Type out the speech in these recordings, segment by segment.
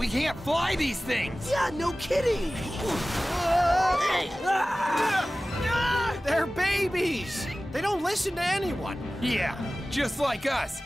We can't fly these things! Yeah, no kidding. They're babies! They don't listen to anyone. Yeah, just like us.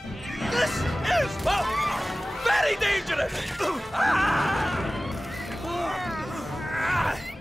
This is oh, very dangerous!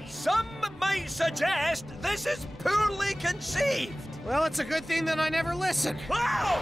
Some might suggest this is poorly conceived. Well, it's a good thing that I never listen. Wow!